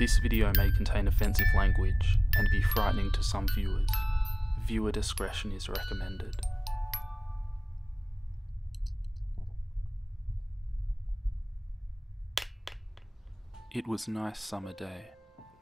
This video may contain offensive language and be frightening to some viewers. Viewer discretion is recommended. It was a nice summer day.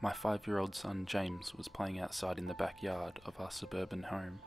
My five year old son James was playing outside in the backyard of our suburban home.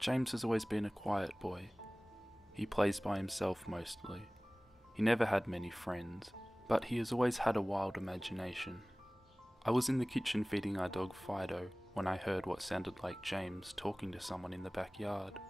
James has always been a quiet boy. He plays by himself mostly. He never had many friends, but he has always had a wild imagination. I was in the kitchen feeding our dog Fido when I heard what sounded like James talking to someone in the backyard.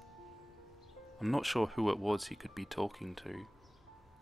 I'm not sure who it was he could be talking to.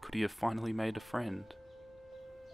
Could he have finally made a friend?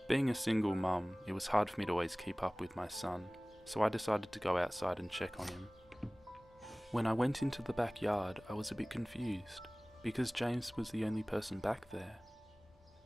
Being a single mum, it was hard for me to always keep up with my son, so I decided to go outside and check on him. When I went into the backyard, I was a bit confused, because James was the only person back there.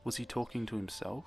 Was he talking to himself?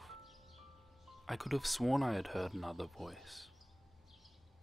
I could have sworn I had heard another voice.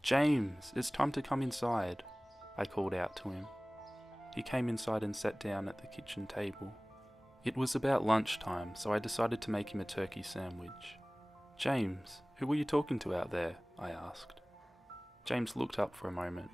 James, it's time to come inside, I called out to him. He came inside and sat down at the kitchen table. It was about lunchtime, so I decided to make him a turkey sandwich. James, who were you talking to out there? I asked. James looked up for a moment.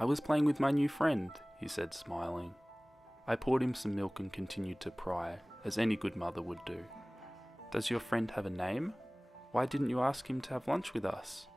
I was playing with my new friend, he said, smiling. I poured him some milk and continued to pry, as any good mother would do. Does your friend have a name? Why didn't you ask him to have lunch with us?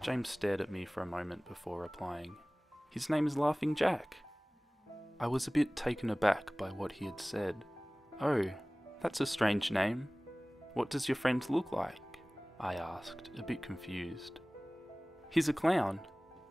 James stared at me for a moment before replying. His name is Laughing Jack. I was a bit taken aback by what he had said. Oh, that's a strange name. What does your friend look like? I asked, a bit confused. He's a clown.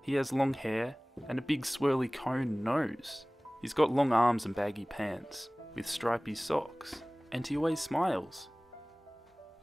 He has long hair and a big swirly cone nose. He's got long arms and baggy pants, with stripy socks, and he always smiles.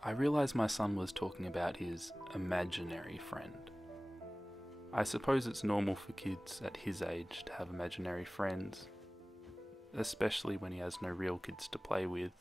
I realised my son was talking about his imaginary friend. I suppose it's normal for kids at his age to have imaginary friends, especially when he has no real kids to play with.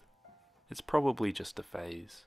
It's probably just a phase.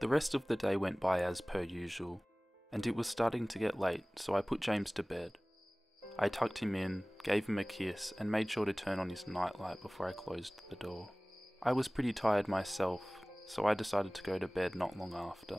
The rest of the day went by as per usual, and it was starting to get late, so I put James to bed. I tucked him in, gave him a kiss, and made sure to turn on his nightlight before I closed the door. I was pretty tired myself, so I decided to go to bed not long after.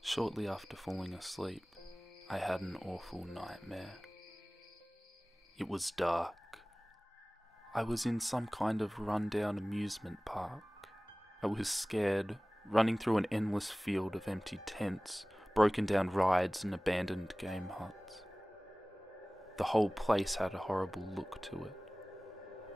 Shortly after falling asleep, I had an awful nightmare. It was dark. I was in some kind of rundown amusement park. I was scared, running through an endless field of empty tents, broken down rides, and abandoned game huts. The whole place had a horrible look to it.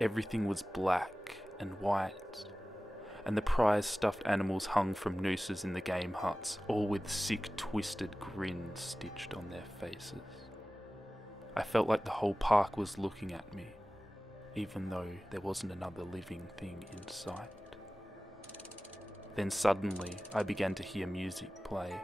Everything was black and white, and the prize stuffed animals hung from nooses in the game huts, all with sick, twisted grins stitched on their faces. I felt like the whole park was looking at me, even though there wasn't another living thing in sight. Then suddenly, I began to hear music play.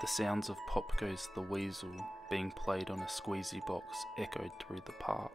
The sounds of Pop Goes the Weasel being played on a squeezy box echoed through the park.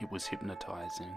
It was hypnotizing.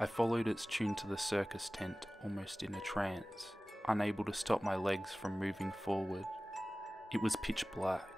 I followed its tune to the circus tent almost in a trance, unable to stop my legs from moving forward. It was pitch black.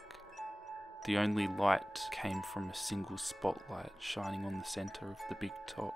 The only light came from a single spotlight shining on the center of the big top.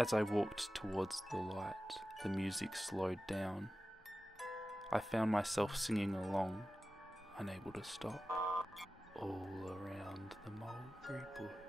As I walked towards the light, the music slowed down. I found myself singing along, unable to stop. All around the mulberry bush,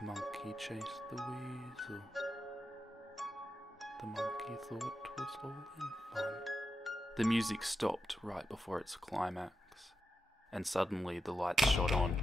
the monkey chased the weasel. The monkey all in fun. The music stopped right before its climax, and suddenly the lights shot on.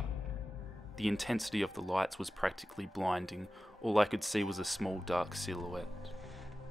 The intensity of the lights was practically blinding. All I could see was a small dark silhouette,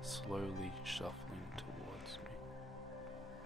slowly shuffling towards me.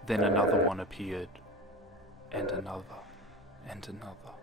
Then another one appeared, and another, and another.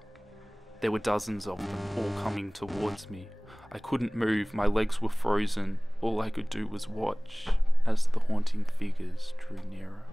There were dozens of them, all coming towards me. I couldn't move, my legs were frozen. All I could do was watch as the haunting figures drew nearer.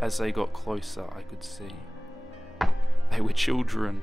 As they got closer, I could see. They were children.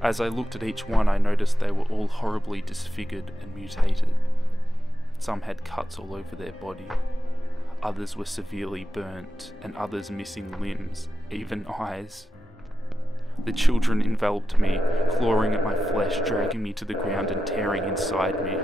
As I looked at each one, I noticed they were all horribly disfigured and mutated. Some had cuts all over their body. Others were severely burnt, and others missing limbs, even eyes. The children enveloped me, clawing at my flesh, dragging me to the ground and tearing inside me.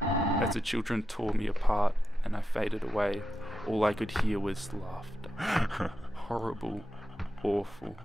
As the children tore me apart, and I faded away. All I could hear was laughter. Horrible, awful,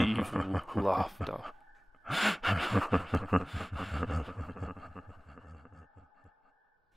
evil laughter.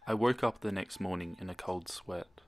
I woke up the next morning in a cold sweat.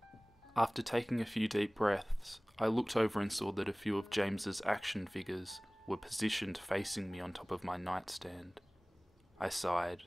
After taking a few deep breaths, I looked over and saw that a few of James's action figures were positioned facing me on top of my nightstand. I sighed.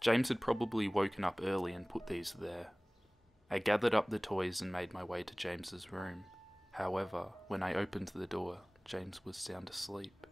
James had probably woken up early and put these there. I gathered up the toys and made my way to James's room. However, when I opened the door, James was sound asleep.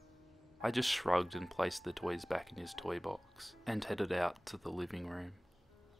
I just shrugged and placed the toys back in his toy box and headed out to the living room.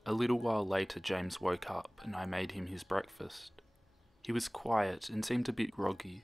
A little while later, James woke up and I made him his breakfast. He was quiet and seemed a bit groggy.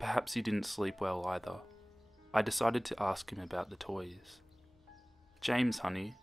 Perhaps he didn't sleep well either. I decided to ask him about the toys. James, honey,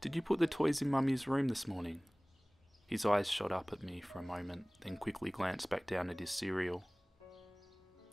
did you put the toys in Mummy's room this morning? His eyes shot up at me for a moment, then quickly glanced back down at his cereal.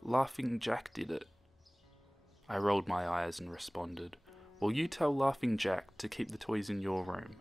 Laughing Jack did it. I rolled my eyes and responded, Will you tell Laughing Jack to keep the toys in your room?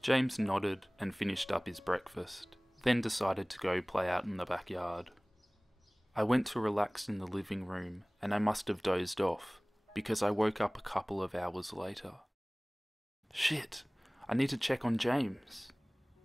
James nodded and finished up his breakfast, then decided to go play out in the backyard. I went to relax in the living room and I must have dozed off because I woke up a couple of hours later. Shit, I need to check on James.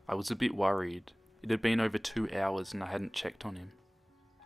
I was a bit worried. It had been over two hours and I hadn't checked on him.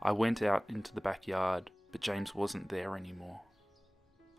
I went out into the backyard, but James wasn't there anymore.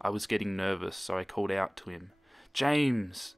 I was getting nervous, so I called out to him, James!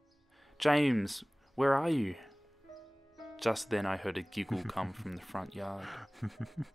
James, where are you? Just then I heard a giggle come from the front yard.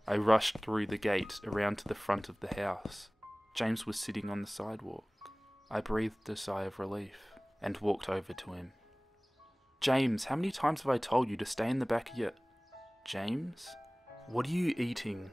I rushed through the gate around to the front of the house. James was sitting on the sidewalk. I breathed a sigh of relief and walked over to him. James, how many times have I told you to stay in the back of your. James? What are you eating?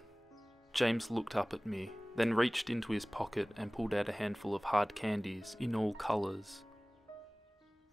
James looked up at me, then reached into his pocket and pulled out a handful of hard candies in all colours.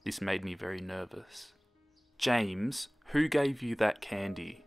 This made me very nervous. James, who gave you that candy?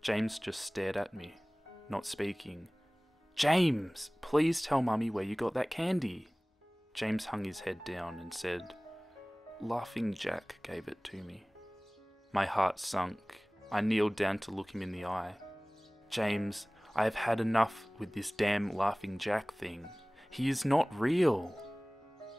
James just stared at me, not speaking. James, please tell Mummy where you got that candy. James hung his head down and said, Laughing Jack gave it to me. My heart sunk. I kneeled down to look him in the eye. James, I have had enough with this damn Laughing Jack thing. He is not real.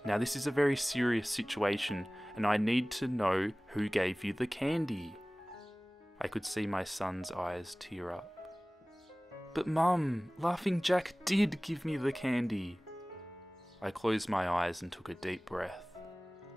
Now, this is a very serious situation, and I need to know who gave you the candy. I could see my son's eyes tear up. But, Mum, Laughing Jack did give me the candy. I closed my eyes and took a deep breath.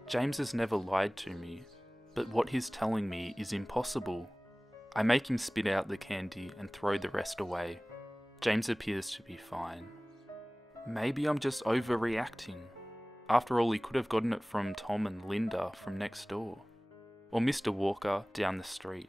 James has never lied to me, but what he's telling me is impossible. I make him spit out the candy and throw the rest away. James appears to be fine. Maybe I'm just overreacting. After all, he could have gotten it from Tom and Linda from next door, or Mr. Walker down the street.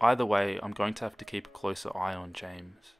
Either way, I'm going to have to keep a closer eye on James.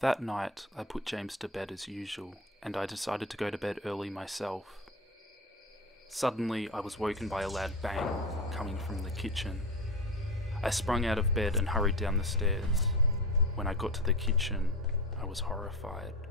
That night, I put James to bed as usual, and I decided to go to bed early myself. Suddenly, I was woken by a loud bang coming from the kitchen. I sprung out of bed and hurried down the stairs. When I got to the kitchen, I was horrified.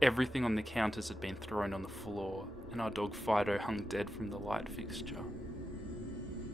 Everything on the counters had been thrown on the floor, and our dog Fido hung dead from the light fixture.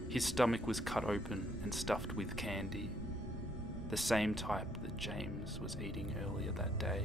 His stomach was cut open and stuffed with candy, the same type that James was eating earlier that day.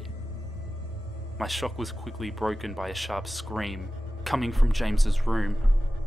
My shock was quickly broken by a sharp scream coming from James's room,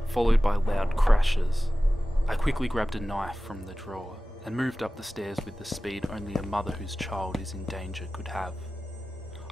followed by loud crashes. I quickly grabbed a knife from the drawer and moved up the stairs with the speed only a mother whose child is in danger could have.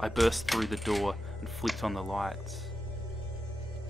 I burst through the door and flicked on the lights.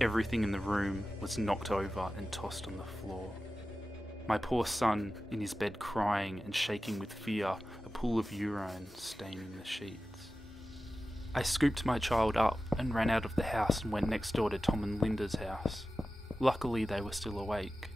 Everything in the room was knocked over and tossed on the floor. My poor son in his bed crying and shaking with fear, a pool of urine staining the sheets. I scooped my child up and ran out of the house and went next door to Tom and Linda's house. Luckily, they were still awake.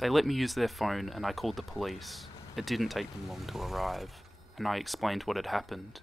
They let me use their phone and I called the police. It didn't take them long to arrive, and I explained what had happened.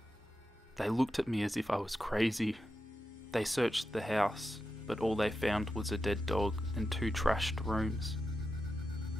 They looked at me as if I was crazy. They searched the house, but all they found was a dead dog and two trashed rooms.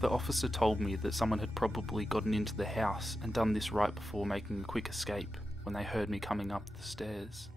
The officer told me that someone had probably gotten into the house and done this right before making a quick escape when they heard me coming up the stairs.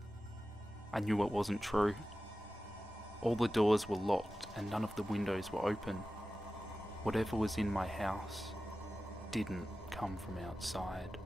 I knew it wasn't true. All the doors were locked and none of the windows were open. whatever was in my house didn't come from outside.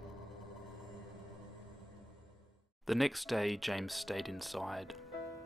The next day, James stayed inside.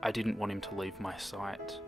I didn't want him to leave my sight.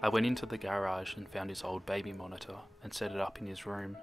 I went into the garage and found his old baby monitor and set it up in his room.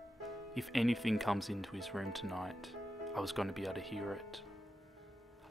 If anything comes into his room tonight, I was going to be able to hear it.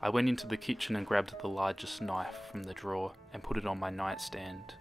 I went into the kitchen and grabbed the largest knife from the drawer and put it on my nightstand.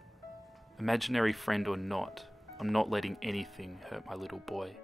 Imaginary friend or not, I'm not letting anything hurt my little boy.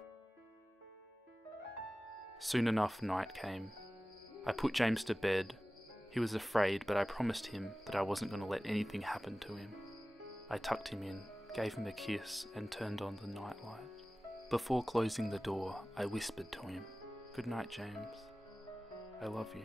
Soon enough, night came. I put James to bed. He was afraid, but I promised him that I wasn't going to let anything happen to him. I tucked him in, gave him a kiss, and turned on the nightlight. Before closing the door, I whispered to him, Good night, James. I love you.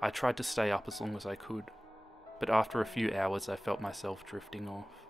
I tried to stay up as long as I could, but after a few hours I felt myself drifting off.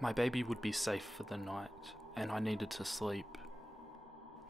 My baby would be safe for the night, and I needed to sleep.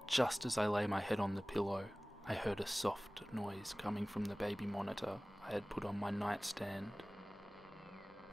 Just as I lay my head on the pillow, I heard a soft noise coming from the baby monitor I had put on my nightstand.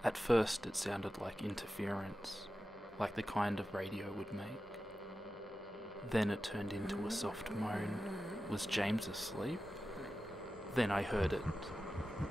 At first, it sounded like interference, like the kind of radio would make. Then it turned into a soft moan. Was James asleep? Then I heard it.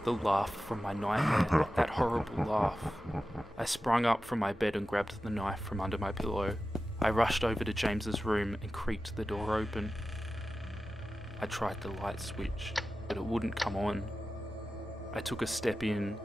The laugh from my nightmare, that horrible laugh. I sprung up from my bed and grabbed the knife from under my pillow. I rushed over to James's room and creaked the door open. I tried the light switch, but it wouldn't come on. I took a step in,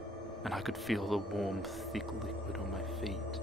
and I could feel the warm, thick liquid on my feet.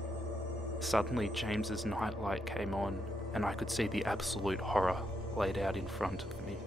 Suddenly, James's nightlight came on, and I could see the absolute horror laid out in front of me.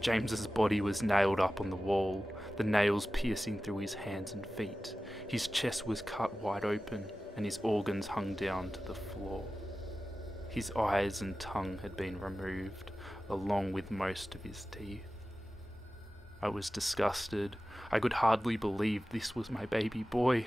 James's body was nailed up on the wall, the nails piercing through his hands and feet. His chest was cut wide open, and his organs hung down to the floor. His eyes and tongue had been removed, along with most of his teeth. I was disgusted. I could hardly believe this was my baby boy.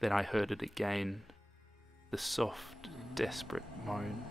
Then I heard it again the soft, desperate moan.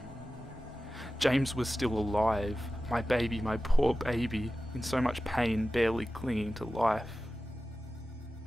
James was still alive, my baby, my poor baby, in so much pain, barely clinging to life.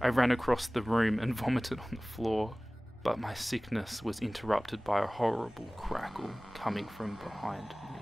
I ran across the room and vomited on the floor, but my sickness was interrupted by a horrible crackle coming from behind me.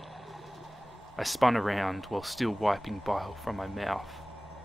I spun around while still wiping bile from my mouth.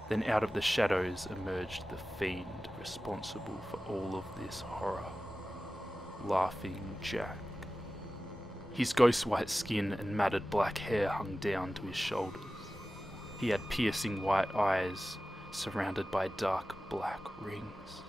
Then out of the shadows emerged the fiend responsible for all of this horror. Laughing Jack. His ghost white skin and matted black hair hung down to his shoulders. He had piercing white eyes surrounded by dark black rings.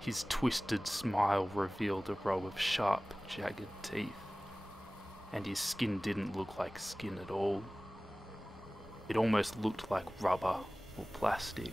His twisted smile revealed a row of sharp, jagged teeth, and his skin didn't look like skin at all. It almost looked like rubber or plastic.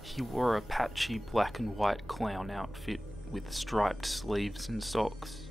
He wore a patchy black and white clown outfit with striped sleeves and socks.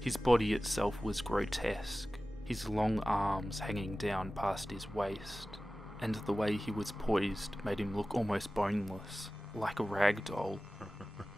His body itself was grotesque, his long arms hanging down past his waist, and the way he was poised made him look almost boneless, like a rag doll.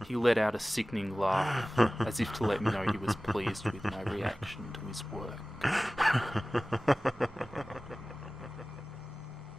He let out a sickening laugh, as if to let me know he was pleased with my reaction to his work.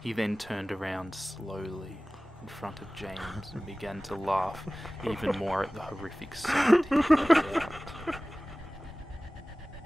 He then turned around slowly in front of James and began to laugh even more at the horrific sight.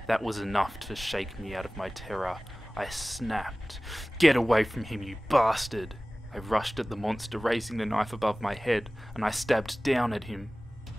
That was enough to shake me out of my terror. I snapped. Get away from him, you bastard! I rushed at the monster, raising the knife above my head, and I stabbed down at him.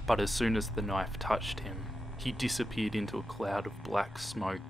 But as soon as the knife touched him, he disappeared into a cloud of black smoke.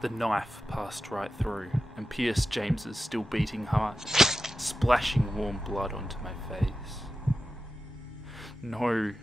The knife passed right through and pierced James's still beating heart, splashing warm blood onto my face. No,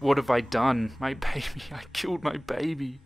what have I done? My baby, I killed my baby.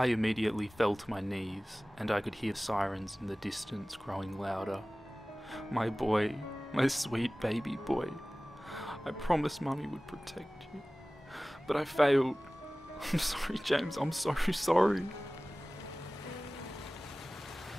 I immediately fell to my knees, and I could hear sirens in the distance growing louder. My boy, my sweet baby boy. I promised Mummy would protect you, but I failed. I'm sorry, James, I'm so sorry.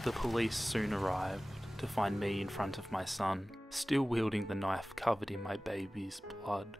The police soon arrived to find me in front of my son, still wielding the knife covered in my baby's blood.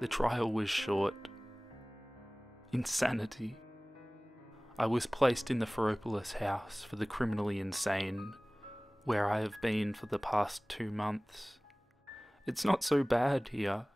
The trial was short. Insanity. I was placed in the Pheropolis house for the criminally insane, where I have been for the past two months. It's not so bad here.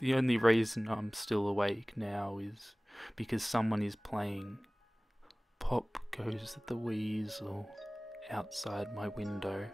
The only reason I'm still awake now is because someone is playing Pop Goes the Weasel outside my window.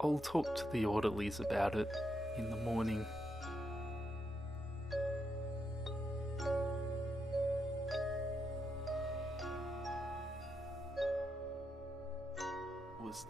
I'll talk to the orderlies about it in the morning.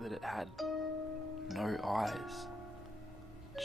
That it had no eyes,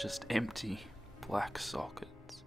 just empty black sockets.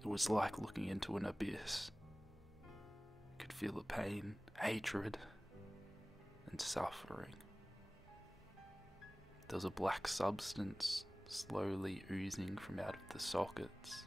It was like looking into an abyss. I could feel the pain, hatred, and suffering. There was a black substance slowly oozing from out of the sockets.